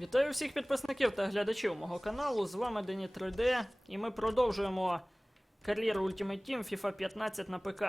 Вітаю всіх підписників та глядачів мого каналу. З вами Дені 3D, і ми продовжуємо кар'єру Ultimate Team FIFA 15 на ПК.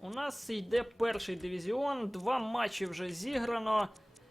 У нас йде перший дивізіон, два матчі вже зіграно,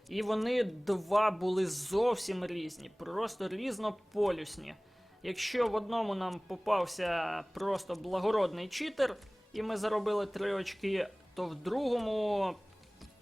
і вони два були зовсім різні, просто різнополюсні. Якщо в одному нам попався просто благородний читер, і ми заробили три очки, то в другому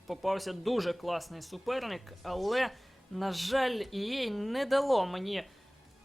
попався дуже класний суперник, але, на жаль, EA не дало мені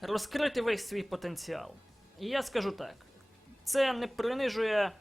розкрити весь свій потенціал. І я скажу так: це не принижує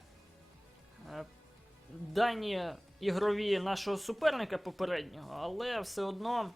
е, дані ігрові нашого суперника попереднього, але все одно.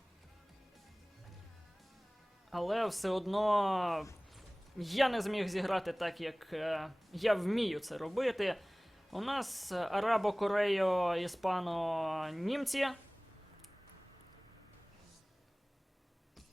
Але все одно я не зміг зіграти так, як е, я вмію це робити. У нас арабо кореyo іспано німці.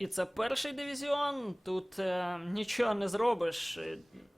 І це перший дивізіон. Тут е, нічого не зробиш.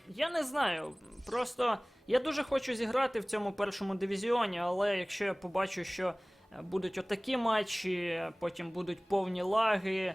Я не знаю. Просто я дуже хочу зіграти в цьому першому дивізіоні, але якщо я побачу, що е, будуть отакі матчі, потім будуть повні лаги,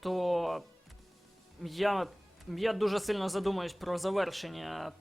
то я, я дуже сильно задумаюсь про завершення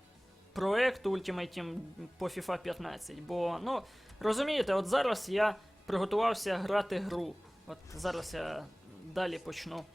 проекту Ultimate Team по FIFA 15. Бо, ну, розумієте, от зараз я приготувався грати гру. От зараз я далі почну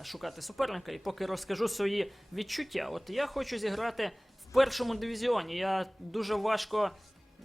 е, шукати суперника і поки розкажу свої відчуття. От я хочу зіграти в першому дивізіоні. Я дуже важко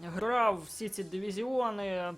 грав всі ці дивізіони.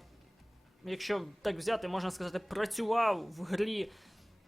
Якщо так взяти, можна сказати, працював в грі,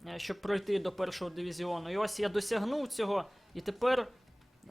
е, щоб пройти до першого дивізіону. І ось я досягнув цього, і тепер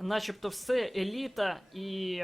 начебто все еліта, і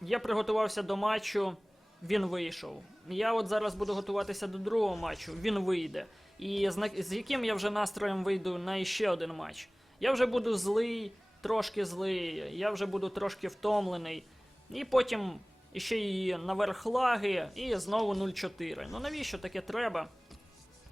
я приготувався до матчу, він вийшов. Я от зараз буду готуватися до другого матчу, він вийде. І з, яким я вже настроєм вийду на іще один матч. Я вже буду злий, трошки злий, я вже буду трошки втомлений. І потім іще і наверх лаги, і знову 0-4. Ну навіщо таке треба?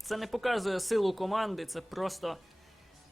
Це не показує силу команди, це просто.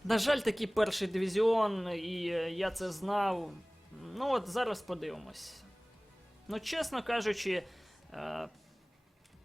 На жаль, такий перший дивізіон, і я це знав. Ну от зараз подивимось. Ну, чесно кажучи, е,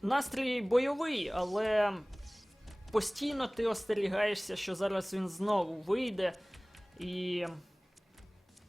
настрій бойовий, але постійно ти остерігаєшся, що зараз він знову вийде. І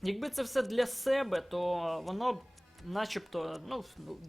якби це все для себе, то воно б начебто ну,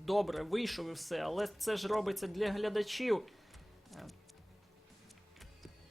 добре вийшов і все, але це ж робиться для глядачів.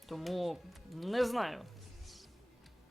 Тому не знаю.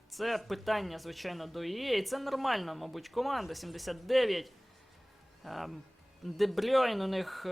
Це питання, звичайно, до EA. І це нормальна, мабуть, команда 79. Ем, Дебрёйн у них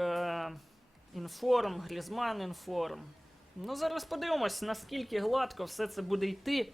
інформ, Грізман інформ. Ну, зараз подивимось, наскільки гладко все це буде йти.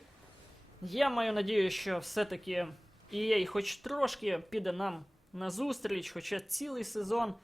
Я маю надію, що все-таки EA хоч трошки піде нам на зустріч, хоча цілий сезон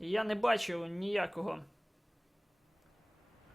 я не бачив ніякого.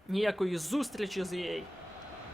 Ніякої зустрічі з EA.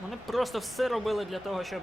Вони просто все робили для того, щоб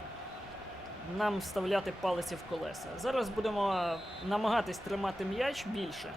нам вставляти палиці в колеса. Зараз будемо намагатись тримати м'яч більше.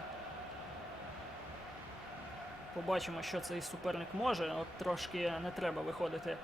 Побачимо, що цей суперник може. От трошки не треба виходити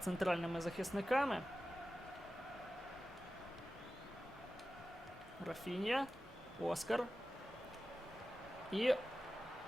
центральними захисниками. Рафінія, Оскар. І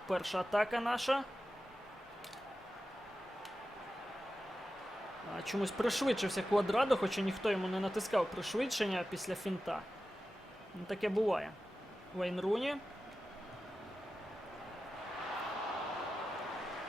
перша атака наша. Чомусь пришвидшився квадрадо, хоча ніхто йому не натискав пришвидшення після фінта. Ну, таке буває. Вейн Руні.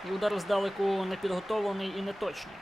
І удар здалеку непідготовлений і неточний.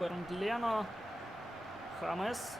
Берндлено. Хамес.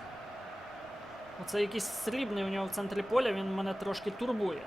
Оце якийсь срібний у нього в центрі поля, він мене трошки турбує.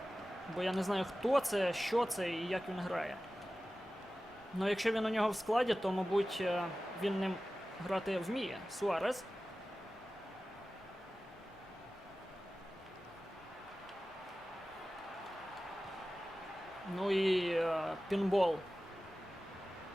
Бо я не знаю, хто це, що це і як він грає. Ну, якщо він у нього в складі, то, мабуть, е, він ним грати вміє. Суарес. Ну і е, пінбол.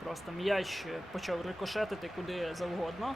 Просто м'яч почав рикошетити куди завгодно.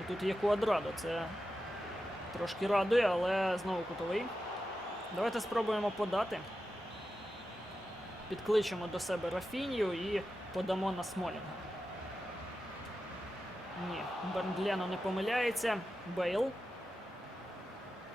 І тут є квадрадо. Це трошки радує, але знову кутовий. Давайте спробуємо подати. Підкличемо до себе Рафінію і подамо на Смолінга. Ні, Берндлено не помиляється. Бейл.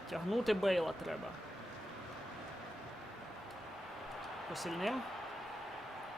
Тягнути Бейла треба. Посільним.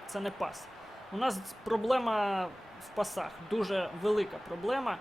це не пас. У нас проблема в пасах. Дуже велика проблема.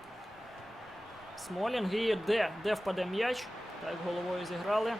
Смолінг і де? Де впаде м'яч? Так, головою зіграли.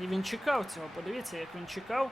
І він чекав цього. Подивіться, як він чекав.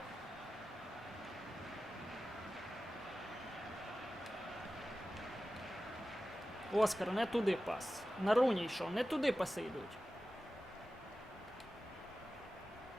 Оскар, не туди пас. На руні йшов, не туди паси йдуть.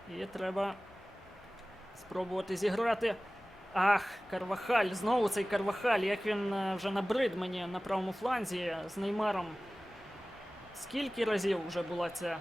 І треба спробувати зіграти. Ах, Карвахаль, знову цей Карвахаль, як він е, вже набрид мені на правому фланзі з Неймаром. Скільки разів вже була ця,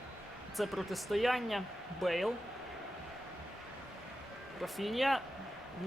це протистояння? Бейл. Рафінія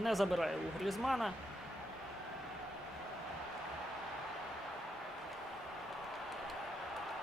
не забирає у Грізмана.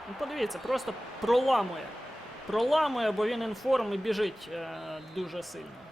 Ну, подивіться, просто проламує. Проламує, бо він інформ і біжить е, дуже сильно.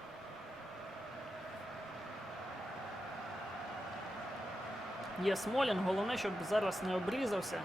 Є Смолін, головне, щоб зараз не обрізався.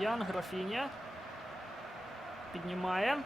Ян Графіня. Піднімає.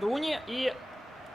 Руні і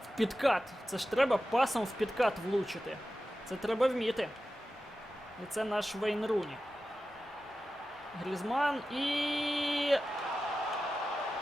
в підкат. Це ж треба пасом в підкат влучити. Це треба вміти. І це наш Вейн Руні. Грізман і.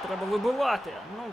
Треба вибивати. Ну,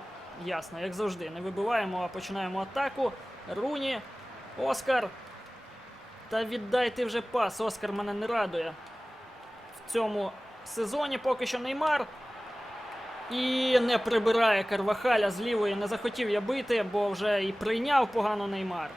ясно, як завжди. Не вибиваємо, а починаємо атаку. Руні. Оскар. Та віддайте вже пас. Оскар мене не радує. В цьому сезоні поки що Неймар. І не прибирає Карвахаля з лівої. Не захотів я бити, бо вже і прийняв погано Неймар.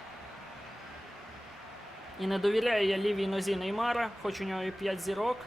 І не довіряю я лівій нозі Неймара, хоч у нього і 5 зірок.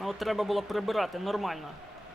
Ну треба було прибирати нормально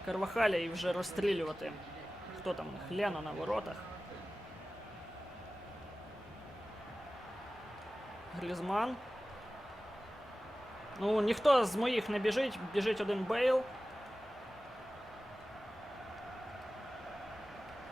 Карвахаля і вже розстрілювати. Хто там? у них? Лено на воротах. Грізман. Ну, ніхто з моїх не біжить, біжить один Бейл.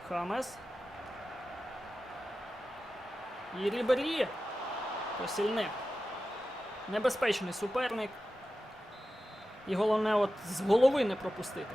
Хамес. І Рібері. Посільник. Небезпечний суперник. І головне, от з голови не пропустити.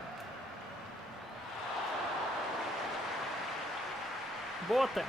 Ботен.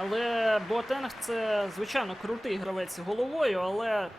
Але Ботенг це, звичайно, крутий гравець головою, але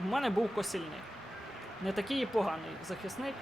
в мене був косільник. Не такий і поганий захисник.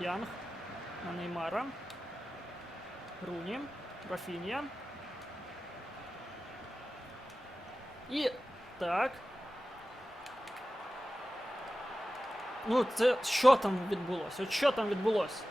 Янг на Неймара. Руні. Рафінія. І так. Ну, це що там відбулося? От що там відбулося?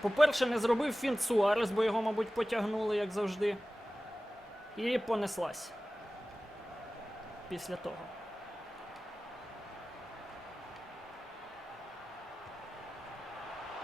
По-перше, не зробив фінт Суарес, бо його, мабуть, потягнули, як завжди. І понеслась. Після того.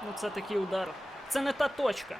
Ну, це такий удар. Це не та точка,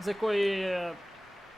з якої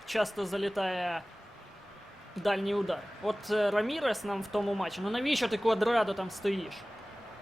часто залітає дальній удар. От е, Рамірес нам в тому матчі. Ну навіщо ти квадрадо там стоїш?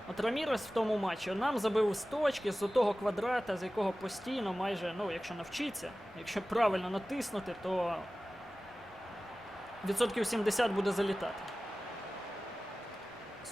От Рамірес в тому матчі нам забив з точки, з того квадрата, з якого постійно майже, ну, якщо навчиться, якщо правильно натиснути, то відсотків 70 буде залітати.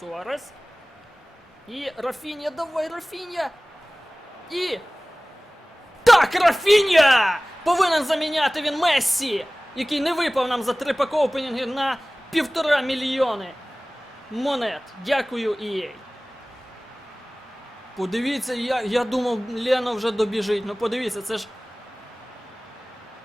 Суарес. І Рафінія, давай, Рафінія! І. Так, Рафінія! Повинен заміняти він Мессі, який не випав нам за три пакоупенінги на півтора мільйони монет. Дякую, EA. Подивіться, я, я думав, Лена вже добіжить. Ну подивіться, це ж.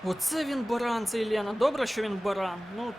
Оце він баран, цей Лена. Добре, що він баран. Ну,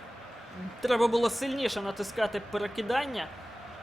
треба було сильніше натискати перекидання.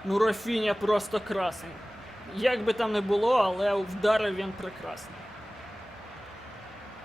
Ну, Рафіня просто красень. Як би там не було, але вдарив він прекрасно.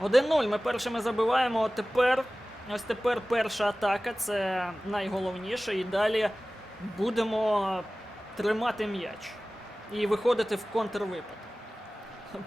1-0. Ми першими забиваємо. От тепер. Ось тепер перша атака. Це найголовніше. І далі будемо тримати м'яч. І виходити в контрвипад.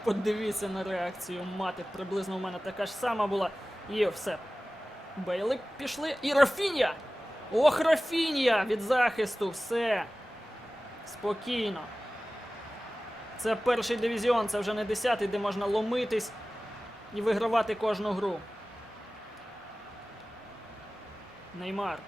Подивіться на реакцію мати. Приблизно у мене така ж сама була. І все. Бейли пішли. І Рафінія! Ох, Рафінія! Від захисту, все. Спокійно. Це перший дивізіон, це вже не десятий, де можна ломитись і вигравати кожну гру. Неймар.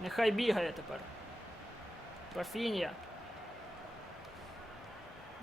Нехай бігає тепер. Рафінія.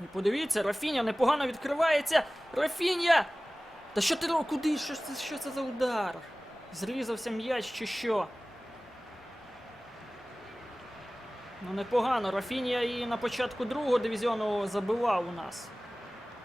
І подивіться, Рафіня непогано відкривається. Рафіня! Та що ти? Куди? Що це, що це за удар? Зрізався м'яч чи що? Ну непогано. Рафінія і на початку другого дивізіону забивав у нас.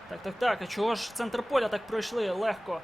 Так, так, так. А чого ж центр поля так пройшли легко?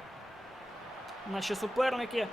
Наші суперники.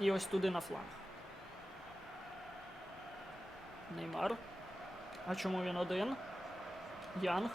І ось туди на фланг. Неймар. А чому він один? Янг.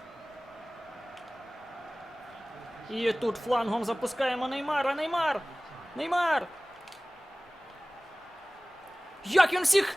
І тут флангом запускаємо Неймара. Неймар! Неймар! Як він всіх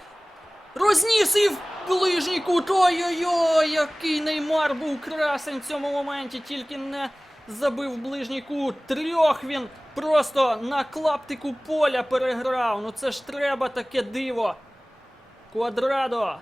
розніс і в ближній кут! Ой-ой-ой, який Неймар був красень в цьому моменті, тільки не забив ближній кут. Трьох він просто на клаптику поля переграв. Ну це ж треба таке диво. Квадрадо.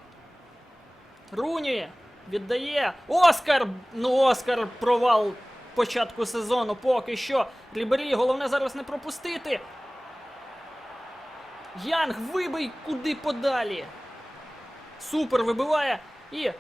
Руні віддає. Оскар! Ну, Оскар провал початку сезону. Поки що. Рібері, головне зараз не пропустити. Янг, вибий куди подалі. Супер вибиває. І.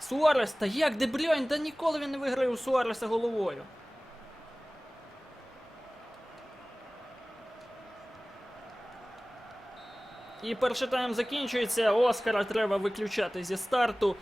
Суарес, та як Дебрюйн, та ніколи він не виграє у Суареса головою. І перший тайм закінчується. Оскара треба виключати зі старту.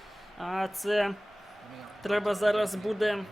А це треба зараз буде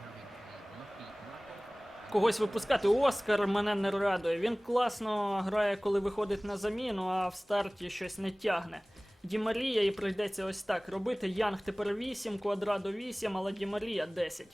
когось випускати. Оскар мене не радує. Він класно грає, коли виходить на заміну, а в старті щось не тягне. Дімарія і прийдеться ось так робити. Янг тепер 8, Квадрадо 8, але Дімарія 10.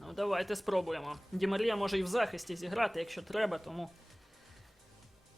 Ну, давайте спробуємо. Дімарія може і в захисті зіграти, якщо треба, тому.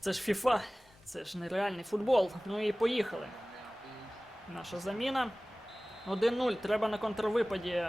Це ж FIFA, це ж нереальний футбол. Ну і поїхали. Наша заміна. 1-0. Треба на контрвипаді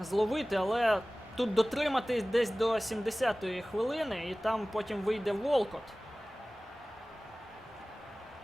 зловити, але тут дотриматись десь до 70-ї хвилини, і там потім вийде Волкот.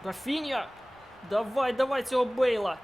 Рафінія! Давай, давай цього Бейла!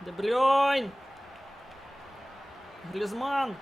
Дебрюйн! Грізман!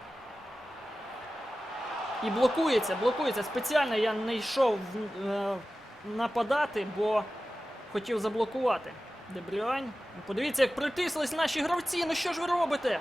І блокується, блокується. Спеціально я не йшов е, нападати, бо хотів заблокувати. Дебрюйн. Подивіться, як притислись наші гравці. Ну що ж ви робите?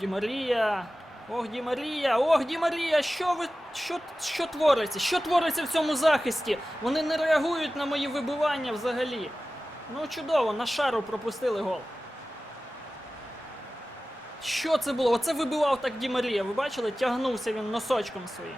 Дімарія. Ох, Дімарія, ох, Дімарія, що ви. Що, що твориться? Що твориться в цьому захисті? Вони не реагують на мої вибивання взагалі. Ну, чудово, на шару пропустили гол. Що це було? Оце вибивав так Дімарія. Ви бачили? Тягнувся він носочком своїм.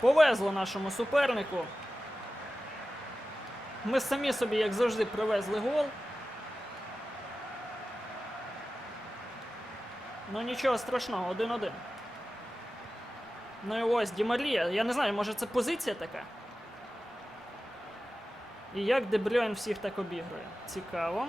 Повезло нашому супернику. Ми самі собі, як завжди, привезли гол. Ну нічого страшного, 1-1. Ну і ось Дімарія. Я не знаю, може це позиція така? І як Дебрюйн всіх так обігрує? Цікаво.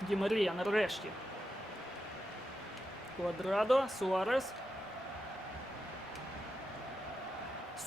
Дімарія нарешті. Квадрадо, Суарес.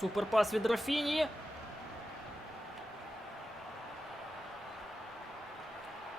Суперпас від Рафінії.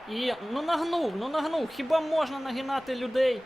І ну нагнув, ну нагнув. Хіба можна нагинати людей?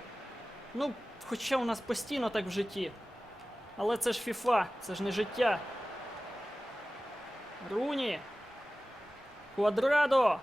Ну, хоча у нас постійно так в житті. Але це ж фіфа, це ж не життя. Руні. Квадрадо.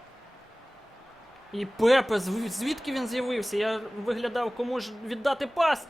І Пепе, звідки він з'явився? Я виглядав кому ж віддати пас.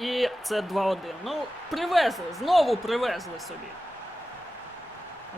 І це 2-1. Ну, привезли, знову привезли собі.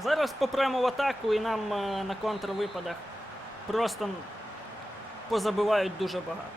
Зараз попремо в атаку і нам е, на контрвипадах просто позабивають дуже багато.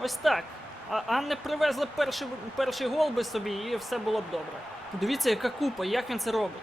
Ось так. А, а не привезли перший, перший гол би собі і все було б добре. Дивіться, яка купа, як він це робить.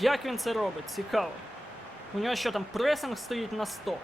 Як він це робить, цікаво. У нього що там пресинг стоїть на 100.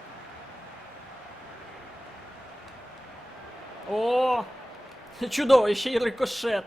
О! Чудово, ще й рикошет.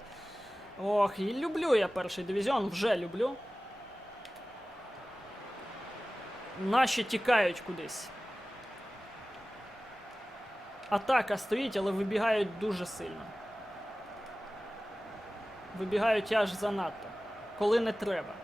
Ох, і люблю я перший дивізіон, вже люблю. Наші тікають кудись. Атака стоїть, але вибігають дуже сильно. Вибігають аж занадто. Коли не треба.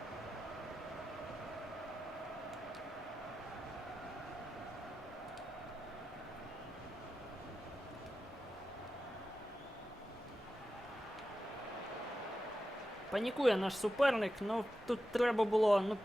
Панікує наш суперник, ну тут треба було, ну.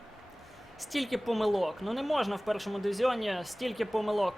Стільки помилок. Ну не можна в першому дивізіоні стільки помилок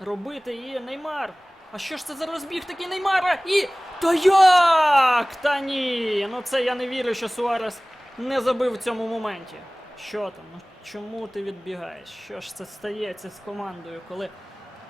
робити. І Неймар. А що ж це за розбіг такий Неймара? І. Та як? Та ні. Ну це я не вірю, що Суарес не забив в цьому моменті. Що там? Ну чому ти відбігаєш? Що ж це стається з командою, коли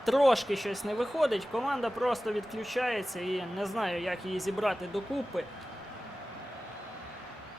трошки щось не виходить, команда просто відключається і не знаю, як її зібрати докупи.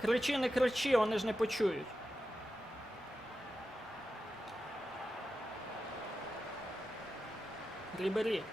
Кричи, не кричи, вони ж не почують. Рібері.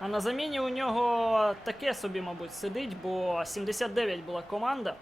А на заміні у нього таке собі, мабуть, сидить, бо 79 була команда.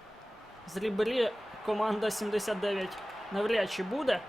З Рібері команда 79 навряд чи буде.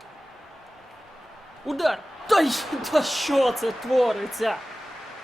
Удар! Та, та що це твориться?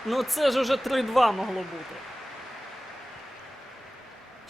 Ну це ж уже 3-2 могло бути.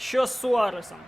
Що з Суаресом?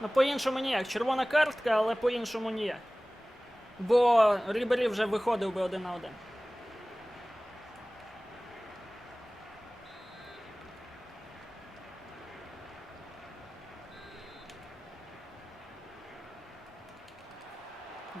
Ну, по-іншому ніяк. Червона картка, але по-іншому ніяк. Бо Рібері вже виходив би один на один.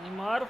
Німар.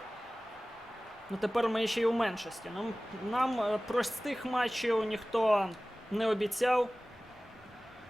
Ну тепер ми ще й у меншості. Нам, нам е, простих матчів ніхто не обіцяв.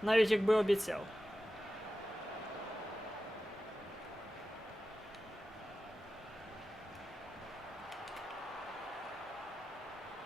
Навіть якби обіцяв.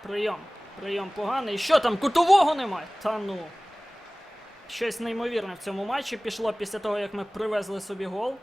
Прийом. Прийом поганий. Що там? Кутового немає? Та ну. Щось неймовірне в цьому матчі пішло після того, як ми привезли собі гол.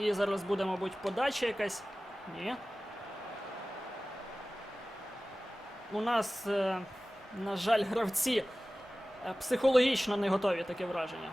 І зараз буде, мабуть, подача якась. Ні. У нас, е, на жаль, гравці е, психологічно не готові таке враження.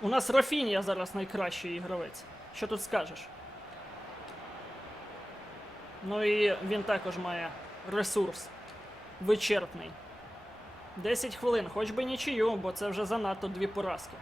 У нас Рафінія зараз найкращий гравець. Що тут скажеш? Ну і він також має ресурс вичерпний. 10 хвилин, хоч би нічию, бо це вже занадто дві поразки.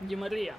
Ді Марія.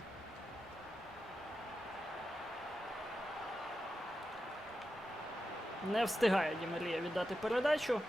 Не встигає Ді Марія віддати передачу.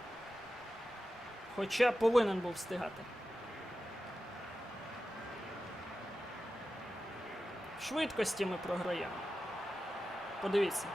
Хоча повинен був встигати. Швидкості ми програємо. Подивіться.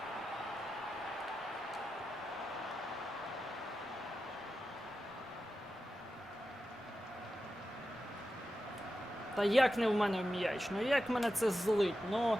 Та як не в мене м'яч? Ну як мене це злить? Ну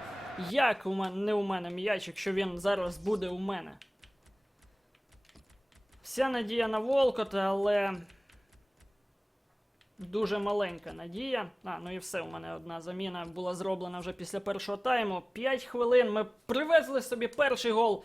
як у мене не у мене м'яч, якщо він зараз буде у мене? Вся надія на Волкота, але. Дуже маленька надія. А, ну і все, у мене одна заміна була зроблена вже після першого тайму. 5 хвилин. Ми привезли собі перший гол.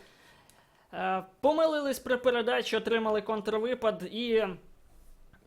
Е, помилились при передачі, отримали контрвипад і.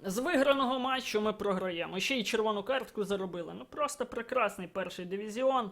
З виграного матчу ми програємо. Ще й червону картку заробили. Ну просто прекрасний перший дивізіон.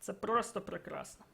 Це просто прекрасно.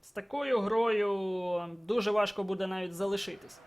З такою грою дуже важко буде навіть залишитись.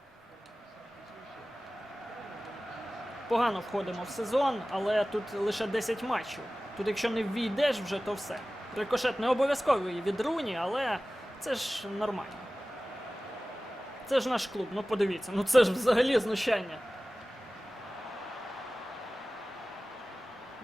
Погано входимо в сезон, але тут лише 10 матчів. Тут, якщо не ввійдеш вже, то все. Рикошет не обов'язковий від Руні, але це ж нормально. Це ж наш клуб, ну подивіться, ну це ж взагалі знущання.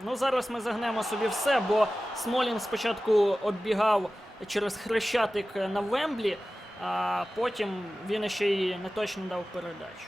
Ну, зараз ми загнемо собі все, бо Смолін спочатку оббігав через хрещатик на Вемблі, а потім він ще й не точно дав передачу.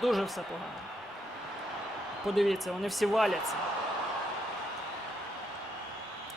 Дуже все погано. Подивіться, вони всі валяться.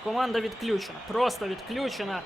Команда відключена, просто відключена.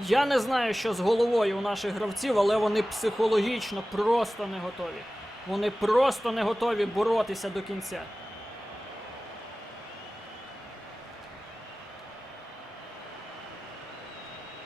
Я не знаю, що з головою у наших гравців, але вони психологічно просто не готові. Вони просто не готові боротися до кінця.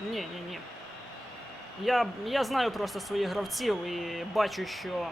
Ні, ні, ні. Я, я знаю просто своїх гравців і бачу, що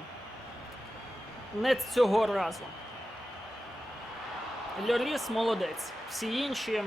не цього разу. Льоріс молодець. Всі інші.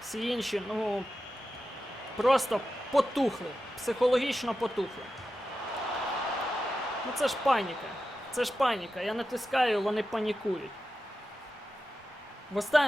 Всі інші, ну. Просто потухли. Психологічно потухли. Ну це ж паніка. Це ж паніка. Я натискаю, вони панікують.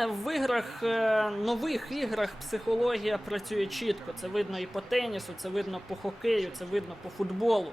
В іграх, е, нових іграх психологія працює чітко. Це видно і по тенісу, це видно по хокею, це видно по футболу.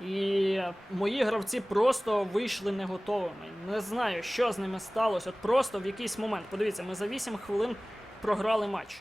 І мої гравці просто вийшли не готовими. Не знаю, що з ними сталося. От просто в якийсь момент. Подивіться, ми за 8 хвилин програли матч.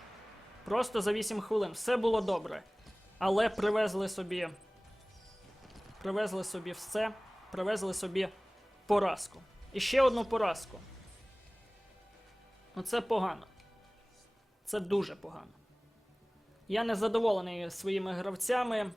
Просто за 8 хвилин. Все було добре. Але привезли собі. Привезли собі все. Привезли собі поразку. І ще одну поразку. Ну це погано. Це дуже погано. Я не задоволений своїми гравцями.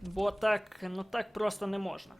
Бо так, ну так просто не можна.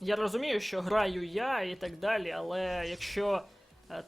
Я розумію, що граю я і так далі, але якщо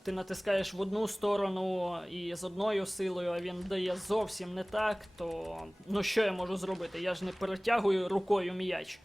ти натискаєш в одну сторону і з одною силою, а він дає зовсім не так, то ну що я можу зробити? Я ж не перетягую рукою м'яч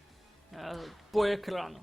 е, по екрану.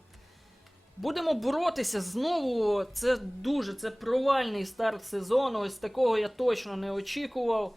Будемо боротися знову. Це дуже це провальний старт сезону. Ось такого я точно не очікував.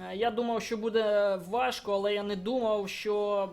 Е, Я думав, що буде важко, але я не думав, що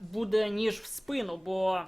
буде ніж в спину, бо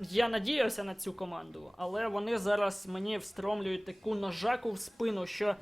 я надіявся на цю команду, але вони зараз мені встромлюють таку ножаку в спину, що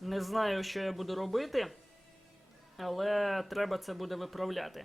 не знаю, що я буду робити. Але треба це буде виправляти.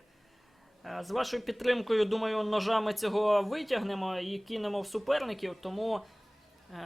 Е, З вашою підтримкою, думаю, ножами цього витягнемо і кинемо в суперників, тому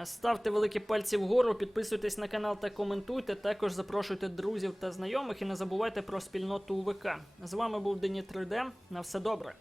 е, ставте великі пальці вгору, підписуйтесь на канал та коментуйте. Також запрошуйте друзів та знайомих і не забувайте про спільноту УВК. З вами був Дені 3D. На все добре.